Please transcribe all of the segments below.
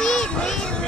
जरी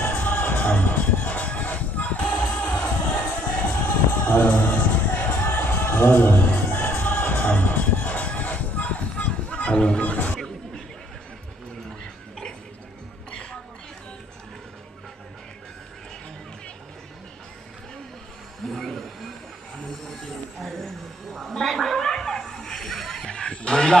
महिला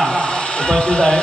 उपस्थित आहेत.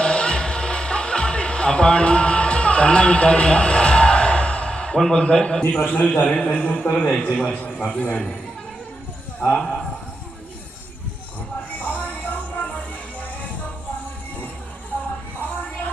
आपण त्यांना विचारूया. कोण बोलतंय? मी प्रश्न विचारेन त्यांची उत्तरं द्यायची बाकी काय नाही. हा?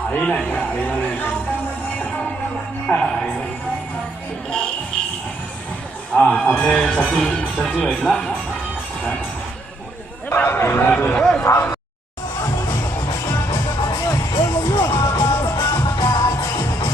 आई नाही. आपले सचिव सचिव आहेत ना.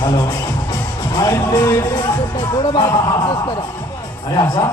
हॅलो. अरे असा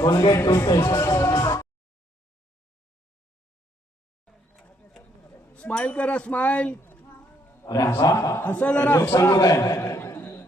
कोलगेट टूथपेस्ट स्माइल करा स्माइल. अरे असा हसा जरा सांगू काय?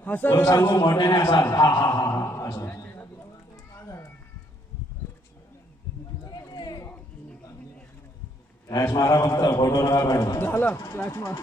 हसा सांगू मोठ्याने असा हा हा हा. मारा फक्त फोटो नका काढू. झाला फ्लॅश मार.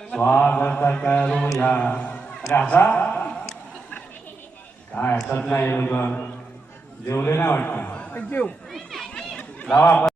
स्वागत करूया. अरे असा? काय हसत नाही लोक. जेवले नाही वाटतं. थँक्यू लावा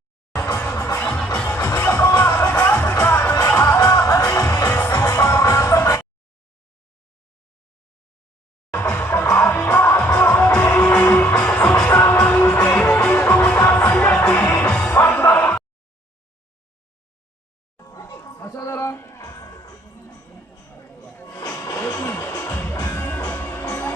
आपण हसा जरा खूप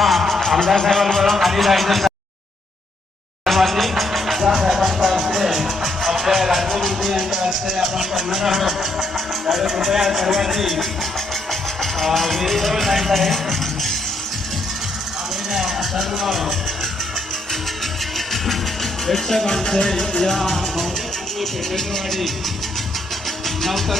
आमदार साहेबांबरोबर खाली जायचं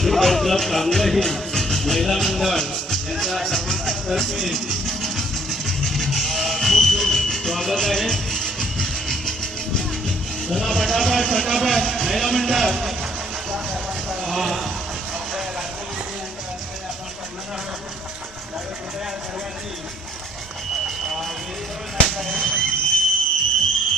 शिवशक्ती क्रिकेट क्लब कांगही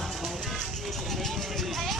या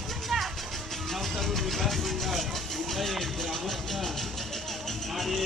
नवतरुण विकास मंडळ मुंबई ग्रामस्थ आणि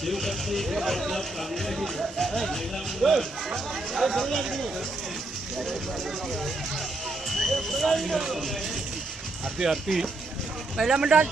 शिवशक्ती क्रिकेट क्लब कांगही महिला मंडळ।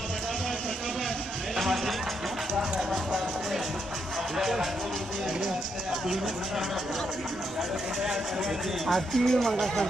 आरती आरती पहिला मंडळ आरती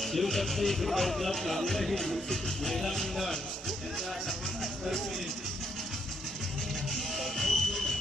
शिवशक्ती क्रिकेट क्लब कांगडे महिला मंडळ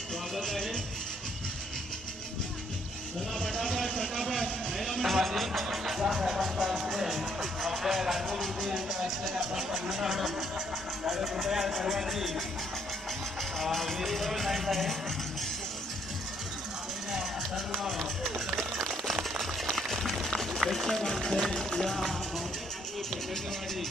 स्वागत आहे. महिला आपल्या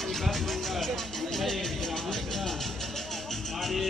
विकास मंडळ मुंबई रामकृष्ण आणि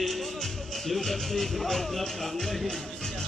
शिवशक्ती क्लब कांगही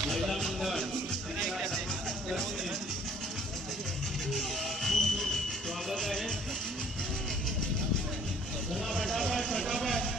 महिला मंडळ स्वागत आहे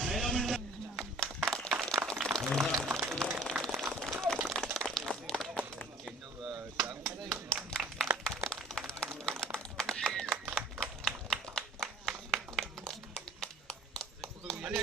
महिला मंडळ आणि अशी अशी अशी अशी इथे बोलू का काही तिकडे उभे राहा. तिकडे ये. या अशी या सगळी.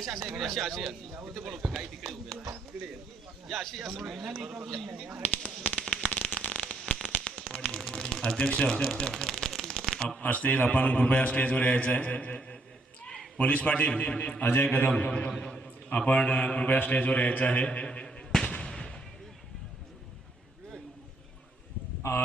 अध्यक्ष असतील आपण कृपया स्टेजवर यायचं आहे पोलीस पाटील अजय कदम आपण कृपया स्टेजवर यायचं आहे.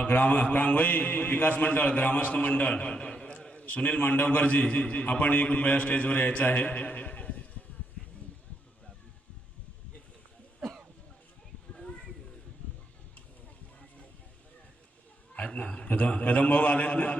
ग्राम कांगोई विकास मंडळ ग्रामस्थ मंडळ सुनील मांडवकरजी आपण कृपया स्टेजवर यायचं आहे आहेत ना कदम कदम भाऊ आले ना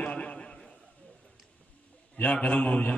या कदम भाऊ या।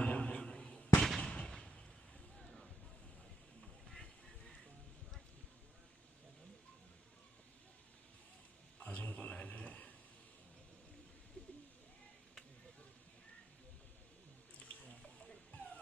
अजून कोण राहिले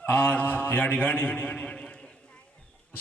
आज या ठिकाणी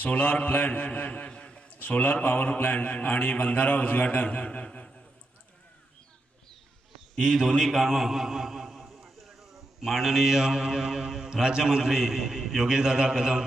solar plant solar power plant आणि बंधारा उद्घाटन। ही दोन्ही कामं माननीय राज्यमंत्री योगेशदादा कदम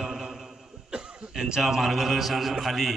यांच्या मार्गदर्शनाखाली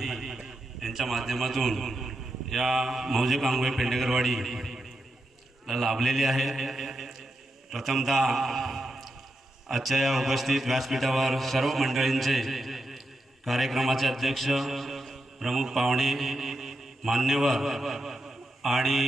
यांच्या माध्यमातून या मौजे कांगोई पेंडेकरवाडीला लाभलेली आहे. प्रथमतः आजच्या या उपस्थित व्यासपीठावर सर्व मंडळींचे कार्यक्रमाचे अध्यक्ष प्रमुख पाहुणे मान्यवर आणि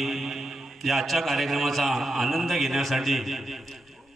या आजच्या कार्यक्रमाचा आनंद घेण्यासाठी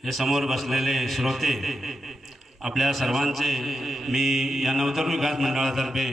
हे समोर बसलेले श्रोते आपल्या सर्वांचे मी या नवतर विकास मंडळातर्फे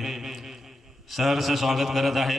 सहर्ष स्वागत करत आहे.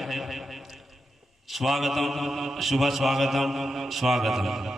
स्वागतम शुभ स्वागतम स्वागतम.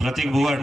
प्रतीक भुवड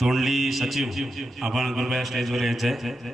तोंडली सचिव आपण कृपया स्टेजवर यायचं आहे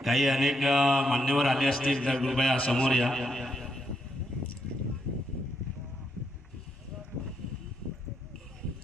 काही अनेक मान्यवर आले असतील तर कृपया समोर या.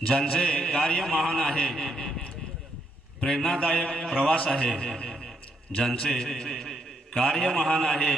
ज्यांचे कार्य महान आहे प्रेरणादायक प्रवास आहे ज्यांचे कार्य महान आहे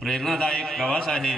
प्रेरणादायक प्रवास आहे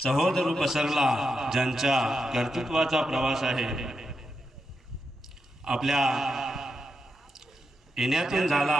चहोदरू पसरला ज्यांच्या कर्तृत्वाचा प्रवास आहे. आपल्या येण्यातून झाला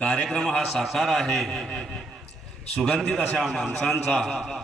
कार्यक्रम हा साकार आहे. सुगंधित अशा माणसांचा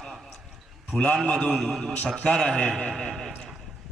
फुलांमधून सत्कार आहे.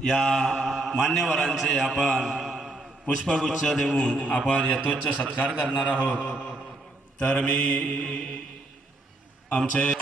या मान्यवरांचे आपण पुष्पगुच्छ देऊन आपण यथोच्च सत्कार करणार आहोत. तर मी आमचे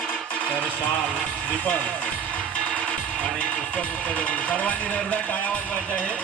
तर शाल दीपक आणि पुष्पगुच्छ देऊन सर्वांनी जोरदार टाळ्या वाजवायचे आहे.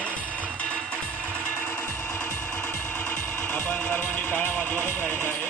आपण सर्वांनी टाळ्या वाजवतच राहायचं आहे.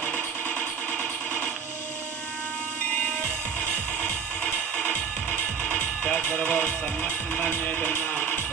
त्याचबरोबर सन्मान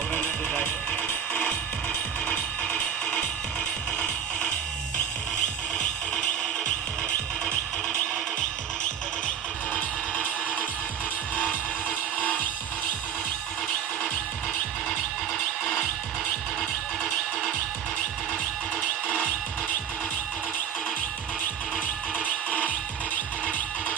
government is like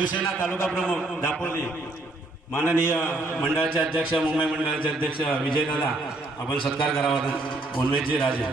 शिवसेना तालुका प्रमुख दापोली. माननीय मंडळाचे अध्यक्ष मुंबई मंडळाचे अध्यक्ष विजयदादा आपण सत्कार करावा. उन्मेदजी राजे.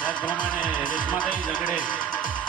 त्याचप्रमाणे रेश्माताई झगडे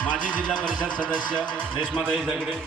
माजी जिल्हा परिषद सदस्य रेश्माताई झगडे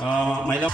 महिला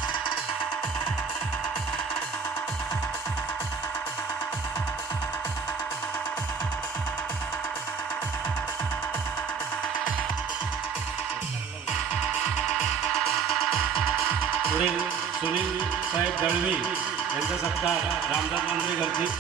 पुढील सुनील साहेब दळवी यांचा सत्कार रामदास मंत्री करतील.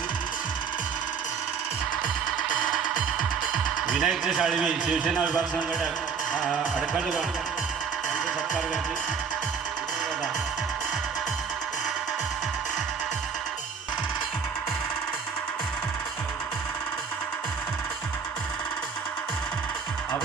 विनायकचे शाळेवी शिवसेना विभाग संघटक अडकाजूगाव यांचा सत्कार करतील.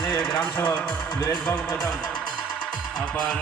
आपले ग्रामसेवक भाऊ कदम आपण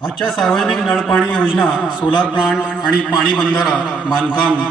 आजच्या सार्वजनिक नळपाणी योजना सोलार प्लांट आणि पाणी बंधारा बांधकाम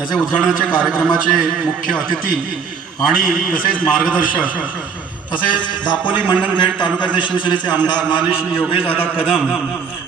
याचे उद्घाटनाचे कार्यक्रमाचे मुख्य अतिथी आणि तसेच मार्गदर्शक तसेच दापोली मंडणखेड तालुक्याचे शिवसेनेचे आमदार माननीय श्री योगेशदादा कदम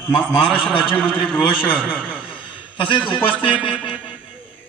महाराष्ट्र राज्यमंत्री गृहशहर तसेच उपस्थित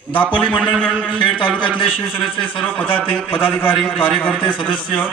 दापोली मंडळ खेड तालुक्यातले शिवसेनेचे सर्व पदाधि पदाधिकारी कार्यकर्ते सदस्य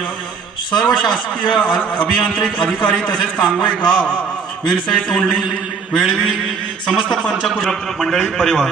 सर्व शासकीय अभियांत्रिक अधिकारी तसेच कांगवे गाव विरसई तोंडली वेळवी समस्त पंचकुल मंडळी परिवार.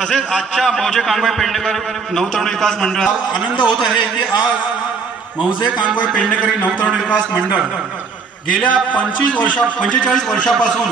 तसेच आजच्या मौजे कांगवे पेडणेकर नवतरुण विकास मंडळ. आनंद होत आहे की आज मौजे कांगवे पेडणेकरी नवतरुण विकास मंडळ गेल्या पंचवीस वर्षा पंचेचाळीस वर्षापासून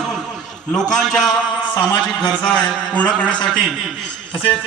लोकांच्या सामाजिक गरजा आहेत पूर्ण करण्यासाठी. तसेच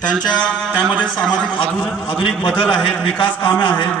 त्यांच्या त्यामध्ये सामाजिक आधुनिक आधुनिक बदल आहेत विकास कामे आहेत.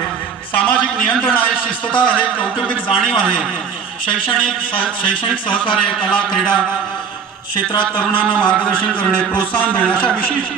सामाजिक नियंत्रण आहे शिस्तता आहे कौटुंबिक जाणीव आहे. शैक्षणिक स- शैक्षणिक सहकार्य कला क्रीडा क्षेत्रात तरुणांना मार्गदर्शन करणे प्रोत्साहन देणे अशा विशेष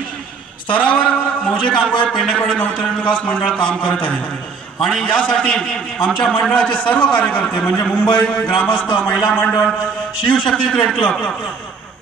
स्तरावर मौजे कामगार पेडणेकडे नवतरण विकास मंडळ काम करत आहे. आणि यासाठी आमच्या मंडळाचे सर्व कार्यकर्ते म्हणजे मुंबई ग्रामस्थ महिला मंडळ शिवशक्ती क्रिकेट क्लब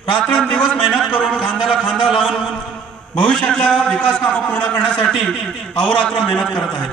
रात्रंदिवस मेहनत करून खांद्याला खांदा लावून भविष्यातल्या विकास कामं पूर्ण करण्यासाठी अहोरात्र मेहनत करत आहेत.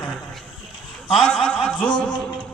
आज जो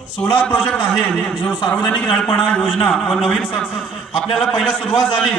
सोलार प्रोजेक्ट आहे जो सार्वजनिक नळपणा योजना व नवीन आपल्याला पहिला सुरुवात झाली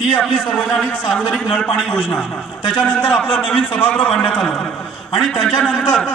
ती आपली सार्वजनिक सार्वजनिक नळपाणी योजना. त्याच्यानंतर आपलं नवीन सभागृह बांधण्यात आलं. आणि त्याच्यानंतर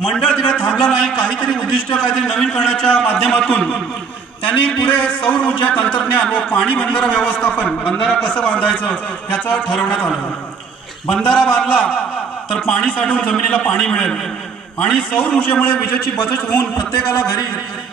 मंडळ तिकडे थांबलं नाही काहीतरी उद्दिष्ट काहीतरी नवीन करण्याच्या माध्यमातून त्यांनी पुढे सौर ऊर्जा तंत्रज्ञान व पाणी बंधारा व्यवस्थापन बंधारा कसं बांधायचं याचं ठरवण्यात आलं. बंधारा बांधला तर पाणी साठवून जमिनीला पाणी मिळेल. आणि सौर ऊर्जेमुळे विजेची बचत होऊन प्रत्येकाला घरी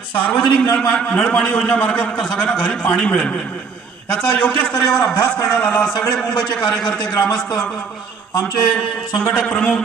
सार्वजनिक नळपाणी योजना मार्फत सगळ्यांना घरी पाणी मिळेल. याचा योग्य स्तरावर अभ्यास करण्यात आला. सगळे मुंबईचे कार्यकर्ते ग्रामस्थ आमचे संघटक प्रमुख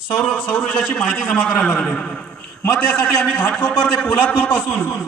सौर सौर ऊर्जाची माहिती जमा करायला लागले. मग त्यासाठी आम्ही घाटकोपर ते पोलादपूरपासून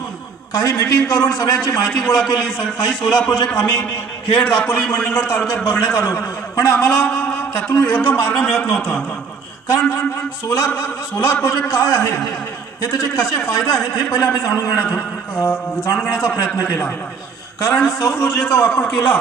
काही मीटिंग करून सगळ्यांची माहिती गोळा केली. काही सोलार प्रोजेक्ट आम्ही खेड दापोली मंडणगड तालुक्यात बघण्यात आलो. पण आम्हाला त्यातून योग्य मार्ग मिळत नव्हता. कारण सोलार सोलार प्रोजेक्ट काय आहे? हे त्याचे कसे फायदे आहेत हे पहिले आम्ही जाणून घेण्यात जाणून घेण्याचा प्रयत्न केला. कारण सौर ऊर्जेचा वापर केला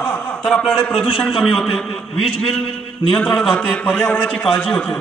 तर आपल्याकडे प्रदूषण कमी होते वीज बिल नियंत्रणात राहते पर्यावरणाची काळजी होते.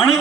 आणि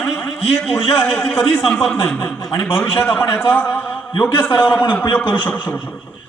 ही एक ऊर्जा आहे ती कधी संपत नाही. आणि भविष्यात आपण याचा योग्य स्तरावर आपण उपयोग करू शकतो.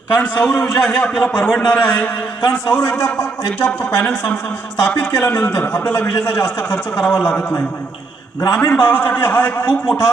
कारण सौर ऊर्जा हे आपल्याला परवडणार आहे. कारण सौर एकदा एकदा पॅनल स्थापित केल्यानंतर आपल्याला विजेचा जास्त खर्च करावा लागत नाही. ग्रामीण भागासाठी हा एक खूप मोठा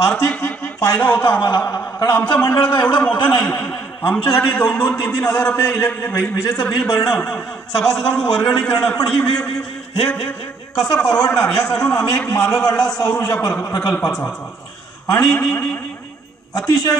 आर्थिक फायदा होता आम्हाला. कारण आमचं मंडळ काय एवढं मोठं नाही. आमच्यासाठी दोन दोन तीन तीन हजार रुपये इलेक्ट्रिक विजेचं बिल भरणं सभासदांकडून वर्गणी करणं पण ही हे कसं परवडणार? यासाठी आम्ही एक मार्ग काढला सौर ऊर्जा प्रकल्पाचा. आणि अतिशय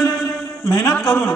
मेहनत करून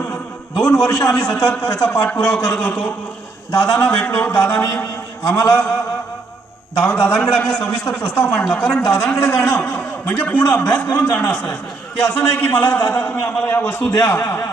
दोन वर्ष आम्ही सतत त्याचा पाठपुरावा करत होतो. दादांना भेटलो. दादानी आम्हाला दा दादांकडे आम्ही सविस्तर प्रस्ताव मांडला. कारण दादांकडे जाणं म्हणजे पूर्ण अभ्यास करून जाणं असं आहे. की असं नाही की मला दादा तुम्ही आम्हाला या वस्तू द्या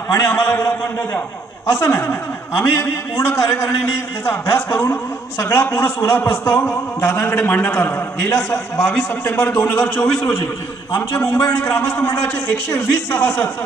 आणि आम्हाला एवढा फंड द्या. असं नाही. आम्ही पूर्ण कार्यकारिणीने त्याचा अभ्यास करून सगळा पूर्ण सोलार प्रस्ताव दादांकडे मांडण्यात आला. गेल्या बावीस सप्टेंबर दोन हजार चोवीस रोजी आमचे मुंबई आणि ग्रामस्थ मंडळाचे एकशे वीस सभासद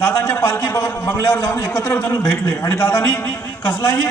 दादांच्या पालखी बंगल्यावर जाऊन एकत्र जाऊन भेटले. आणि दादांनी कसलाही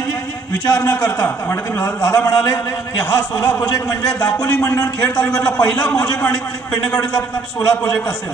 विचार न करता म्हणजे दादा म्हणाले की हा सोलार प्रोजेक्ट म्हणजे दापोली मंडळ खेड तालुक्यातला पहिला प्रोजेक्ट आणि पेंडेगाडीचा सोलार प्रोजेक्ट असेल.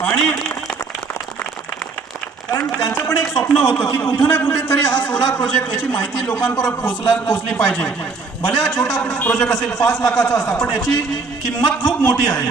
आणि कारण त्यांचं पण एक स्वप्न होतं की कुठे ना कुठेतरी हा सोलार प्रोजेक्ट याची माहिती लोकांपर्यंत पोहोचला पोहोचली पाहिजे. भले हा छोटा प्रोजेक्ट असेल पाच लाखाचा असता पण याची किंमत खूप मोठी आहे.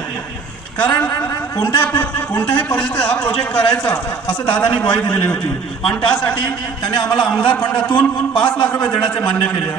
कारण कोणत्या कोणत्याही परिस्थितीत हा प्रोजेक्ट करायचा असं दादानी ग्वाही दिलेली होती. आणि त्यासाठी त्याने आम्हाला आमदार फंडातून पाच लाख रुपये देण्याचे मान्य केले.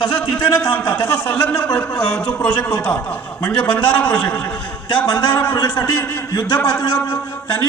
तसं तिथे न थांबता त्याचा संलग्न जो प्रोजेक्ट होता म्हणजे बंधारा प्रोजेक्ट त्या बंधारा प्रोजेक्टसाठी युद्ध पातळीवर त्यांनी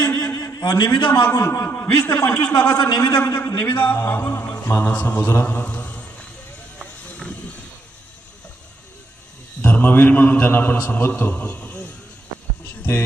निविदा मागून वीस ते पंचवीस लाखाचा निविदा निविदा मागून मानाचा मुजरा. धर्मवीर म्हणून ज्यांना आपण संबोधतो. ते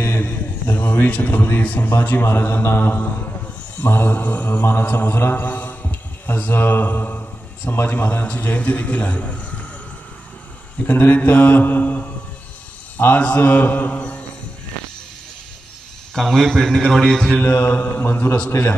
धर्मवीर छत्रपती संभाजी महाराजांना महाराज मानाचा मुजरा. आज संभाजी महाराजांची जयंती देखील आहे. एकंदरीत आज कांगवे पेडणेकरवाडी येथील मंजूर असलेल्या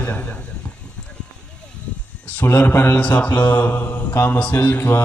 सोलर पॅनलचं आपलं काम असेल किंवा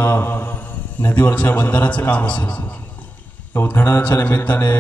नदीवरच्या बंधाराचं काम असेल या उद्घाटनाच्या निमित्ताने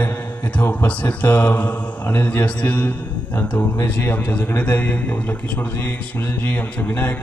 इथे उपस्थित अनिलजी असतील त्यानंतर उन्मेशजी आमच्या जगडेताई याबाजूला किशोरजी सुनीलजी आमचे विनायक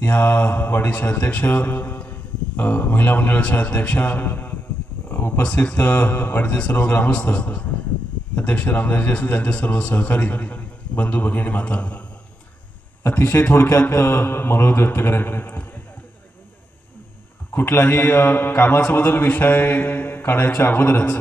ह्या वाडीचे अध्यक्ष महिला मंडळाच्या अध्यक्षा उपस्थित अ, वाडीचे सर्व ग्रामस्थ अध्यक्ष रामदासजी असतील त्यांचे सर्व सहकारी बंधू भगिनी माता अतिशय थोडक्यात अ, व्यक्त करायचं कुठलाही अ, कामाचा विषय काढायच्या अगोदरच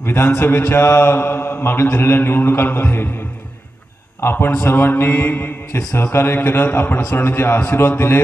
विधानसभेच्या मागील झालेल्या निवडणुकांमध्ये आपण सर्वांनी जे सहकार्य केलं आपण सर्वांनी जे आशीर्वाद दिले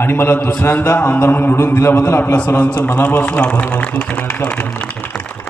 आणि मला दुसऱ्यांदा आमदार म्हणून निवडून दिल्याबद्दल आपल्या सर्वांचं मनापासून आभार मानतो. सगळ्यांचं अभिनंदन करतो.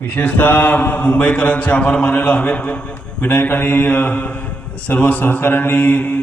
विशेषतः मुंबईकरांचे आभार मानायला हवेत. विनायक आणि सर्व सहकाऱ्यांनी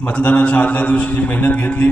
मतदानाच्या आदल्या दिवशी जी मेहनत घेतली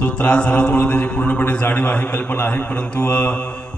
तो त्रास झाला तो मला त्याची पूर्णपणे जाणीव आहे कल्पना आहे. परंतु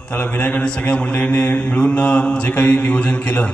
त्याला विनायक आणि सगळ्या मंडळीने मिळून जे काही नियोजन केलं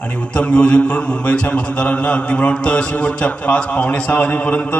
आणि उत्तम नियोजन करून मुंबईच्या मतदारांना अगदी मला वाटतं शेवटच्या पाच पावणे सहा वाजेपर्यंत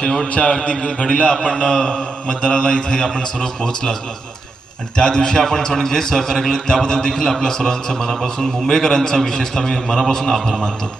शेवटच्या अगदी घडीला आपण मतदाराला इथे आपण सर्व पोहोचला. आणि त्या दिवशी आपण सर्वांनी जे सहकार्य केलं त्याबद्दल देखील आपल्या सर्वांचं मनापासून मुंबईकरांचा विशेषतः मी मनापासून आभार मानतो.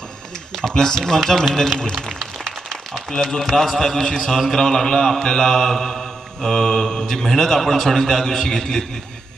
आपल्या सर्वांच्या मेहनतीमुळे. आपल्याला जो त्रास त्या दिवशी सहन करावा लागला आपल्याला जी मेहनत आपण स्वणी त्या दिवशी घेतली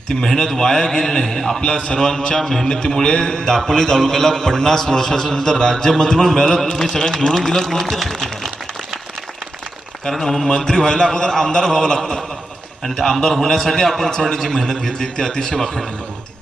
ती मेहनत वाया गेली नाही. आपल्या सर्वांच्या मेहनतीमुळे दापोली तालुक्याला पन्नास वर्षाच्या नंतर राज्यमंत्रीपद मिळालं. तुम्ही सगळ्यांनी निवडून दिलं म्हणून तर शक्य झालं. कारण मंत्री व्हायला अगोदर आमदार व्हावं लागतं. आणि त्या आमदार होण्यासाठी आपण सर्वांनी जी मेहनत घेतली ती अतिशय वाखाणण्याजोगी होती.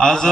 आज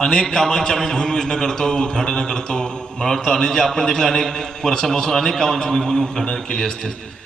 अनेक कामांची आम्ही भूमियोजना करतो उद्घाटनं करतो. मला वाटतं अनिलजी आपण देखील अनेक वर्षापासून अनेक कामांची भूमिपूजन उद्घाटन केली असतील.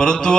परंतु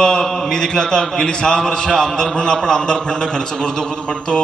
मी देखील आता गेली सहा वर्ष आमदार म्हणून आपण आमदार फंड खर्च करतो पण तो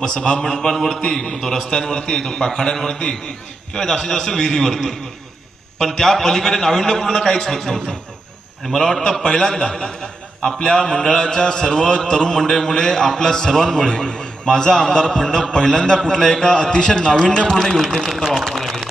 मग सभा मंडपांवरती तो रस्त्यांवरती तो पाखाड्यांवरती किंवा जास्तीत जास्त विहिरीवरती. पण त्या पलीकडे नाविन्यपूर्ण काहीच होत नव्हतं. आणि मला वाटतं पहिल्यांदा आपल्या मंडळाच्या सर्व तरुण मंडळीमुळे आपल्या सर्वांमुळे माझा आमदार फंड पहिल्यांदा कुठल्या एका अतिशय नाविन्यपूर्ण योजनेकरता वापरला गेला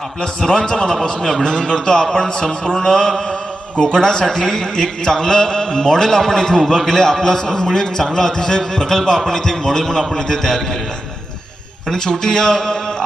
आपल्या सर्वांचं मनापासून मी अभिनंदन करतो. आपण संपूर्ण कोकणासाठी एक चांगलं मॉडेल आपण इथे उभं केलं आहे आपल्या एक चांगला अतिशय प्रकल्प आपण इथे एक मॉडेल म्हणून आपण इथे तयार केलेला आहे. कारण शेवटी या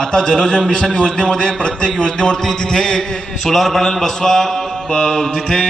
आता जलजीवन मिशन योजनेमध्ये प्रत्येक योजनेवरती तिथे सोलार पॅनल बसवा जिथे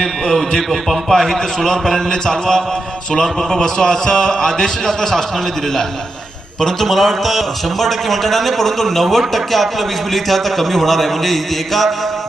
जे पंप आहे ते सोलार पॅनलने चालवा सोलार पंप बसवा असा आदेशच आता शासनाने दिलेला आहे. परंतु मला वाटतं शंभर टक्के म्हणता नाही परंतु नव्वद टक्के आपलं वीज बिल इथे आता कमी होणार आहे. म्हणजे एका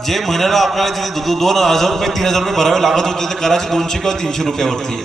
जे महिन्याला आपल्याला तिथे दो- दोन हजार रुपये तीन हजार रुपये भरावे लागत होते ते करायचे दोनशे किंवा तीनशे रुपयावरती.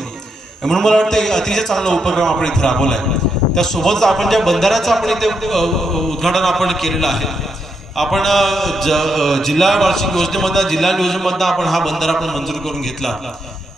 म्हणून मला वाटतं अतिशय चांगला उपक्रम आपण इथे राबवला आहे त्यासोबतच आपण ज्या बंधाऱ्याचं आपण इथे उद्घाटन आपण केलेलं आहे आपण ज जिल्हा वार्षिक योजनेमधनं जिल्हा योजनेमधनं आपण हा बंधारा आपण मंजूर करून घेतला.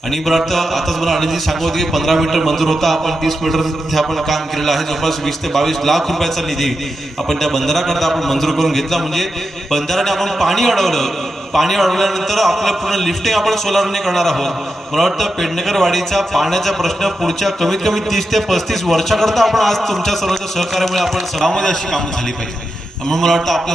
आणि मला वाटतं आताच मला अनिलजी सांगत होते की पंधरा मीटर मंजूर होता आपण तीस मीटर तिथे आपण काम केलेलं आहे. जवळपास वीस ते बावीस लाख रुपयाचा निधी आपण त्या बंदराकरता आपण मंजूर करून घेतला. म्हणजे बंदराने आपण पाणी अडवलं. पाणी अडवल्यानंतर आपलं पूर्ण लिफ्टिंग आपण सोलारने करणार आहोत. मला वाटतं पेडणेकरवाडीचा पाण्याचा प्रश्न पुढच्या कमीत कमी तीस ते पस्तीस वर्षाकरता आपण आज तुमच्या सर्वांच्या सहकार्यामुळे आपण सणामध्ये अशी कामं झाली पाहिजे. म्हणून मला वाटतं आपल्या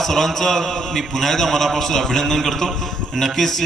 सर्वांचं मी पुन्हा एकदा मनापासून अभिनंदन करतो. नक्कीच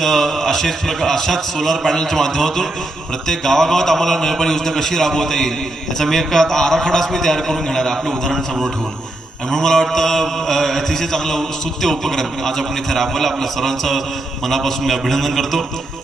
असेच प्रकार अशाच सोलार पॅनलच्या माध्यमातून प्रत्येक गावागावात आम्हाला नळपाणी योजना कशी राबवता येईल याचा मी एक आता आराखडाच मी तयार करून घेणार आपलं उदाहरण समोर ठेवून. म्हणून मला वाटतं अतिशय चांगलं स्तुत्य उपक्रम आज आपण इथे राबवला आपल्या सरांचं मनापासून मी अभिनंदन करतो.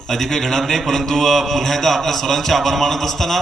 अधिक काही घेणार नाही परंतु पुन्हा एकदा आपल्या सरांचे आभार मानत असताना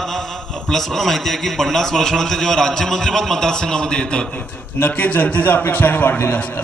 आपल्या सर्वांना माहिती आहे की पन्नास वर्षानंतर जेव्हा राज्यमंत्रीपद मतदारसंघामध्ये येतं नक्कीच जनतेच्या अपेक्षा हे वाढलेल्या असतात.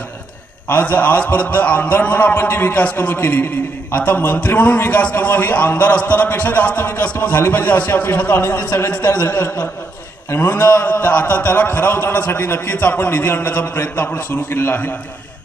आज आजपर्यंत आमदार म्हणून आपण जी विकास कामं केली आता मंत्री म्हणून विकास कामं ही आमदार असताना पेक्षा जास्त विकास कामं झाली पाहिजे अशी अपेक्षा तर अनिलजी सगळ्यांची तयार झाली असतात आणि म्हणून त्या- आता त्याला खरा उतरण्यासाठी नक्कीच आपण निधी आणण्याचा प्रयत्न आपण सुरू केलेला आहे.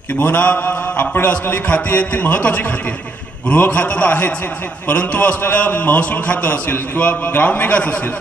की बोना आपण असलेली खाती आहेत ती महत्वाची खाती आहेत. गृह खातं तर आहेच परंतु असलेलं महसूल खातं असेल किंवा ग्रामविकास असेल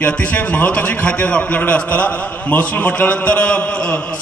ही अतिशय महत्वाची खाती आपल्याकडे असताना महसूल म्हटल्यानंतर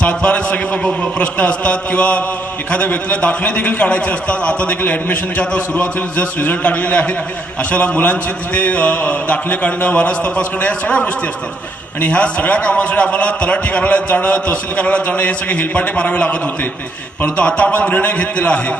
सातबारे सगळे प्रश्न असतात किंवा एखाद्या व्यक्तीला दाखले देखील काढायचे असतात. आता देखील ऍडमिशनच्या आता सुरुवातीला जस्ट रिझल्ट लागलेले आहेत. अशाला मुलांची तिथे दाखले काढणं वारस तपास करणं या सगळ्या गोष्टी असतात. आणि ह्या सगळ्या कामासाठी आम्हाला तलाठी कार्यालयात जाणं तहसील कार्यालयात जाणं हे सगळे हिलपाटे मारावे लागत होते. परंतु आता आपण निर्णय घेतलेला आहे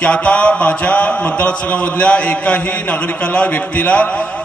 की आता माझ्या मतदारसंघामधल्या एकाही नागरिकाला व्यक्तीला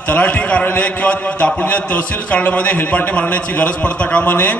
तलाठी कार्यालय किंवा दापोलीच्या तहसील कार्यालयामध्ये हेलपाटे मारण्याची गरज पडता कामा नये.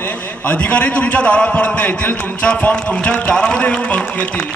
अधिकारी तुमच्या दारापर्यंत येतील तुमचा फॉर्म तुमच्या दारामध्ये येऊन भरून घेतील.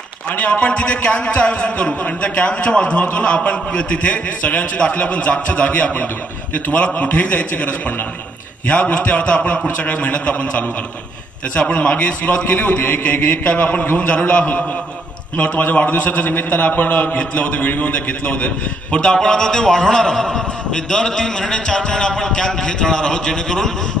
आणि आपण तिथे कॅम्पचं आयोजन करू. आणि त्या कॅम्पच्या माध्यमातून आपण तिथे सगळ्यांचे दाखला आपण जागच्या जागी आपण देऊ. ते तुम्हाला कुठेही जायची गरज पडणार नाही. ह्या गोष्टी आता आपण पुढच्या काही महिन्यात आपण चालू करतो त्याचं आपण मागे सुरुवात केली होती. एक एक एक काम आपण घेऊन झालेलो आहोत. मला वाटतं माझ्या वाढदिवसाच्या निमित्तानं आपण घेतलं होतं वेळीमध्ये घेतलं होतं. फक्त आपण आता ते वाढवणार आहोत. म्हणजे दर तीन महिने चार महिने आपण कॅम्प घेत राहणार आहोत जेणेकरून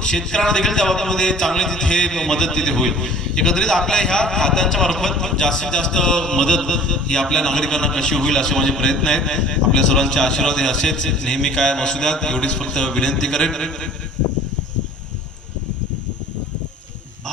शेतकऱ्यांना देखील त्या बाबतीमध्ये चांगली तिथे मदत तिथे होईल. एकत्रित आपल्या ह्या खात्यांच्या मार्फत जास्तीत जास्त मदत ही आपल्या नागरिकांना कशी होईल असे माझे प्रयत्न आहेत. आपल्या सर्वांचे आशीर्वाद हे असेच. नेहमी काय असू द्यात. एवढीच फक्त विनंती करेन.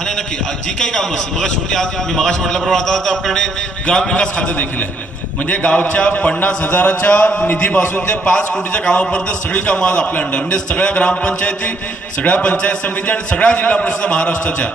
हा नाही नक्की जी काही कामं असतील बघा शेवटी आज मी मगाशी म्हटल्याप्रमाणे आता आता आपल्याकडे ग्रामविकास खातं देखील आहे म्हणजे गावच्या पन्नास हजाराच्या निधीपासून ते पाच कोटीच्या कामापर्यंत सगळी कामं आज आपल्या अंडर म्हणजे सगळ्या ग्रामपंचायती सगळ्या पंचायत समिती आणि सगळ्या जिल्हा परिषद महाराष्ट्राच्या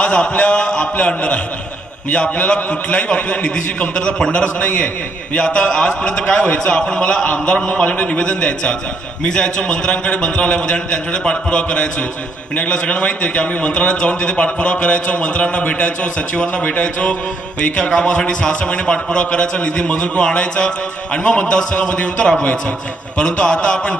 आज आपल्या आपल्या अंडर आहेत. म्हणजे आपल्याला कुठल्याही बाबतीत निधीची कमतरता पडणारच नाहीये. म्हणजे आता आजपर्यंत काय व्हायचं? आपण मला आमदार म्हणून माझ्याकडे निवेदन द्यायचं मी जायचो मंत्र्यांकडे मंत्रालयामध्ये आणि त्यांच्याकडे पाठपुरावा करायचो. म्हणजे आपल्याला सगळ्यांना माहिती आहे की आम्ही मंत्रालयात जाऊन तिथे पाठपुरावा करायचो मंत्र्यांना भेटायचो सचिवांना भेटायचो. एका कामासाठी सहा सहा महिने पाठपुरावा करायचा निधी मंजूर करून आणायचा आणि मग मतदारसंघामध्ये येऊन तो राबवायचा. परंतु आता आपण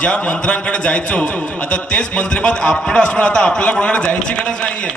ज्या मंत्र्यांकडे जायचो आता तेच मंत्रिपद आपलं असणार आता आपल्याला कोणाकडे जायची गरज नाहीये.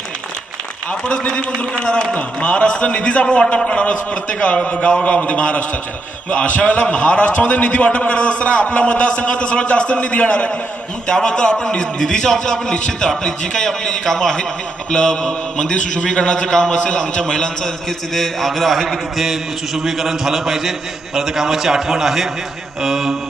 आपणच निधी मंजूर करणार आहोत ना? महाराष्ट्र निधीच आपण वाटप करणार आहोत प्रत्येक गावागावामध्ये महाराष्ट्राच्या. मग अशा वेळेला महाराष्ट्रामध्ये निधी वाटप करत असताना आपल्या मतदारसंघात तर सर्वात जास्त निधी येणार आहे. म्हणून त्याबद्दल आपण नि- निधीच्या बाबतीत आपण निश्चित आपली जी काही आपली जी कामं आहेत आपलं मंदिर सुशोभीकरणाचं काम असेल आमच्या महिलांचा नक्कीच तिथे आग्रह आहे की तिथे सुशोभीकरण झालं पाहिजे. मला त्या कामाची आठवण आहे.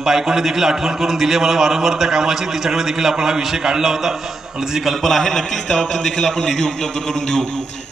बायकोने देखील आठवण करून दिली मला वारंवार त्या कामाची तिच्याकडे देखील आपण हा विषय काढला होता. मला तिची कल्पना आहे. नक्कीच त्या बाबतीत देखील आपण निधी उपलब्ध करून देऊ.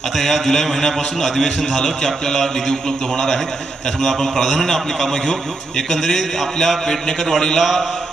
आता या जुलै महिन्यापासून अधिवेशन झालं की आपल्याला निधी उपलब्ध होणार आहेत. त्याच्यामुळे आपण प्राधान्याने आपली कामं घेऊ. एकंदरीत आपल्या पेडणेकरवाडीला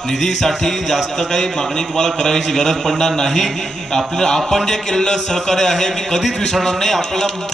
निधीसाठी जास्त काही मागणी तुम्हाला करायची गरज पडणार नाही. आपलं आपण जे केलेलं सहकार्य आहे मी कधीच विसरणार नाही. आपल्याला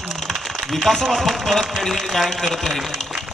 विकासामार्फत परत फेड कायम करत राहील.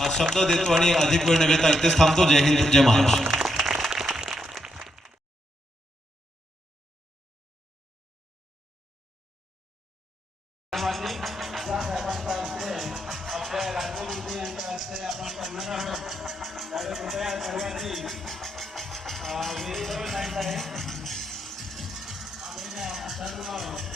हा शब्द देतो आणि अधिक वेळ न घेता इथेच थांबतो. जय हिंद जय महाराष्ट्र.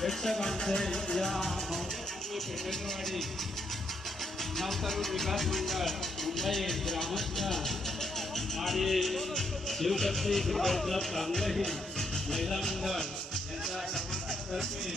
प्रेक्षकांचे या मौल्यवान नवतरुण विकास मंडळ मुंबई ग्रामस्थ आणि शिवशक्ती क्रिकेट क्लब चांगलंही महिला मंडळ यांच्या सर्वांतर्फे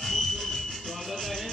खूप खूप स्वागत आहे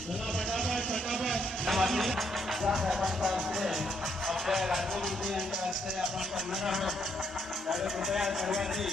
चला फटाफट फटाफट आपल्या राज्यमंत्री यांच्या हस्ते आपण करणार आहोत त्यावेळी कृपया सर्वांनी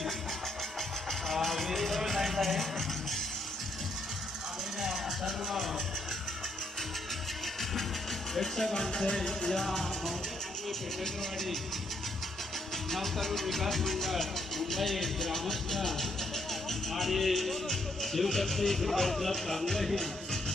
अं, जायचं आहे आपण सर्व प्रेक्षकांचे या मौल्यवान नवतरुण विकास मंडळ मुंबई ग्रामस्थ आणि शिवशक्ती क्लब चांगलंही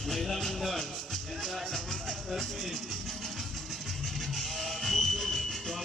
महिला मंडळ यांच्या सर्वांतर्फे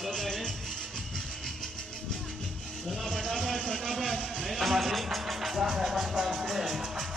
खूप आहे चला फटाफट फटाफट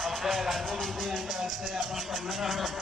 आपल्या यांच्या हस्ते आपण करणार आहोत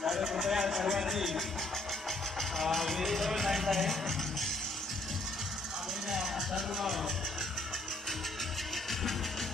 त्यावेळी कृपया सर्वांनी जायचं आहे आपण सर्व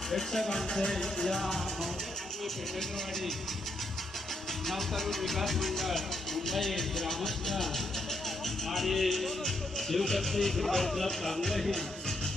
प्रेक्षकांचे या नवतरुण विकास मंडळ मुंबई ग्रामस्थ आणि शिवशक्ती क्रिकेट क्लब कांगही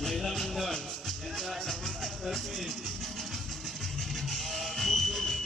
महिला मंडळ यांच्या सर्वांतर्फे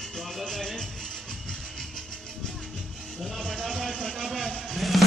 स्वागत आहे. चला फटाफट फटाफट